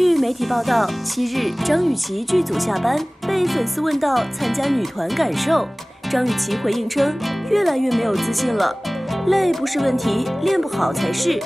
据媒体报道，七日张雨绮剧组下班，被粉丝问到参加女团感受，张雨绮回应称，越来越没有自信了，累不是问题，练不好才是。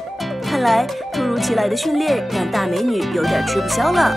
看来突如其来的训练让大美女有点吃不消了，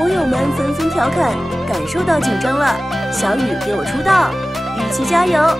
网友们纷纷调侃，感受到紧张了，小雨给我出道，雨绮加油！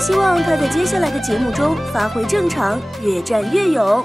希望她在接下来的节目中发挥正常，越战越勇。